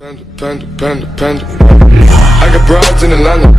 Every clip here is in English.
Panda, panda, panda, panda. I got broads in Atlanta.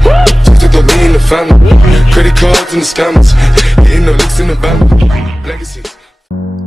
Just took the lean in the family. Credit cards and the scammers. Hitting the licks in the band. Legacies.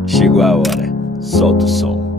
Chegou a hora. Solta o som.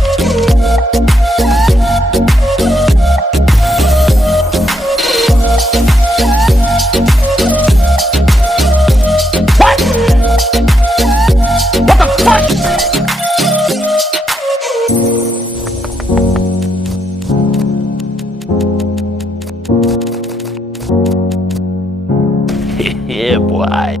Yeah, boy.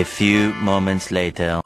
A few moments later.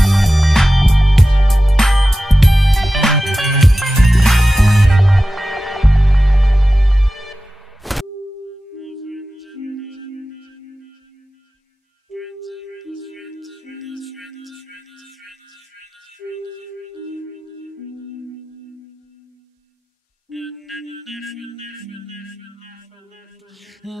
Yeah,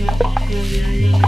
yeah, yeah.